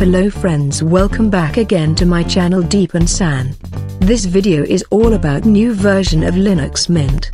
Hello friends welcome back again to my channel Dipen San. This video is all about new version of Linux Mint.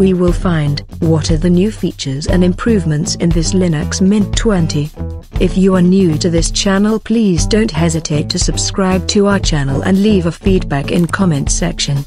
We will find what are the new features and improvements in this Linux Mint 20. If you are new to this channel please don't hesitate to subscribe to our channel and leave a feedback in comment section.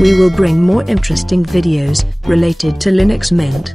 We will bring more interesting videos related to Linux Mint.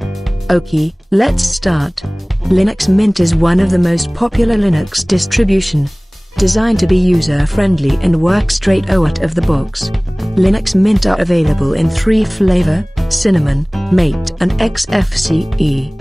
Okay, let's start. Linux Mint is one of the most popular Linux distribution. Designed to be user-friendly and work straight out of the box. Linux Mint are available in three flavor, Cinnamon, Mate and XFCE.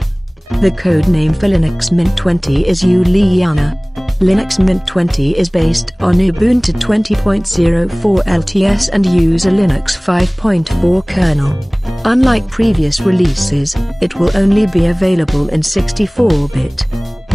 The code name for Linux Mint 20 is Ulyana. Linux Mint 20 is based on Ubuntu 20.04 LTS and use a Linux 5.4 kernel. Unlike previous releases, it will only be available in 64-bit.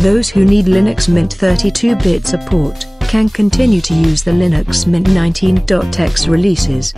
Those who need Linux Mint 32-bit support, can continue to use the Linux Mint 19.x releases.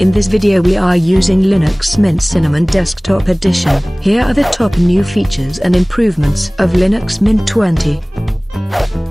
In this video we are using Linux Mint Cinnamon Desktop Edition. Here are the top new features and improvements of Linux Mint 20.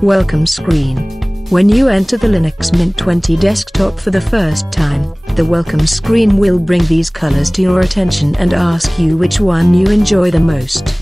Welcome screen. When you enter the Linux Mint 20 desktop for the first time, the welcome screen will bring these colors to your attention and ask you which one you enjoy the most.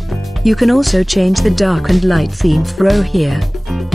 You can also change the dark and light theme throw here.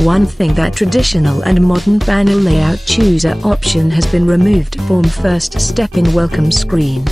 One thing that traditional and modern panel layout chooser option has been removed from first step in welcome screen.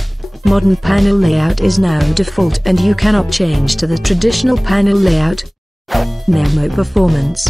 Modern panel layout is now default and you cannot change to the traditional panel layout. Nemo Performance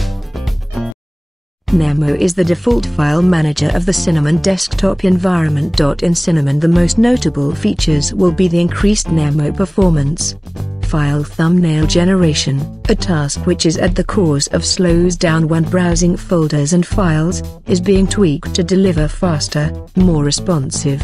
Nemo is the default file manager of the Cinnamon desktop environment. In Cinnamon the most notable features will be the increased Nemo performance. File thumbnail generation, a task which is at the cause of slows down when browsing folders and files, is being tweaked to deliver faster, more responsive,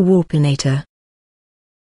Warpinator.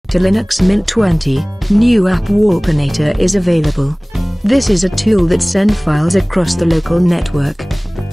To Linux Mint 20, new app Warpinator is available. This is a tool that sends files across the local network.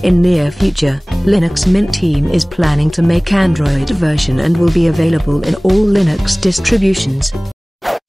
In near future, Linux Mint team is planning to make Android version and will be available in all Linux distributions.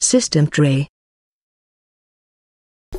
System tray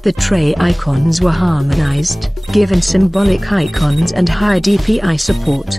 the tray icons were harmonized, given symbolic icons and high DPI support.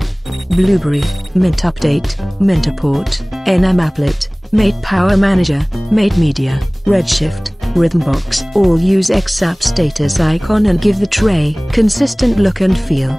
Blueberry, Mint Update, Mint Report, NM Applet, Mate Power Manager, Mate Media, Redshift, Rhythmbox all use XApp status icon and give the tray consistent look and feel.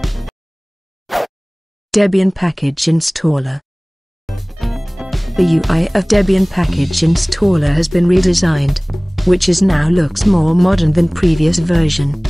Debian Package Installer The UI of Debian Package Installer has been redesigned, which is now looks more modern than previous version.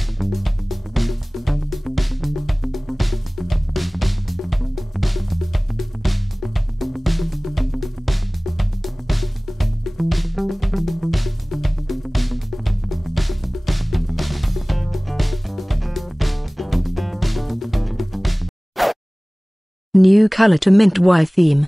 New color to Mint Y theme.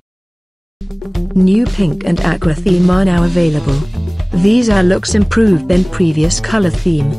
New pink and aqua theme are now available. These are looks improved than previous color theme.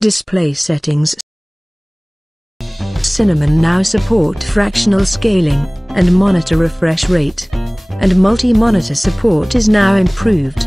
Display settings Cinnamon now support fractional scaling, and monitor refresh rate. And multi-monitor support is now improved.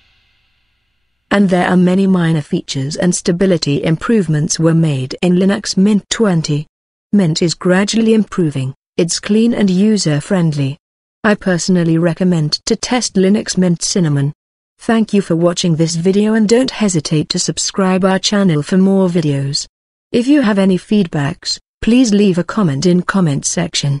and there are many minor features and stability improvements were made in Linux Mint 20. Mint is gradually improving, it's clean and user-friendly. I personally recommend to test Linux Mint Cinnamon. Thank you for watching this video and don't hesitate to subscribe our channel for more videos. If you have any feedbacks, please leave a comment in comment section.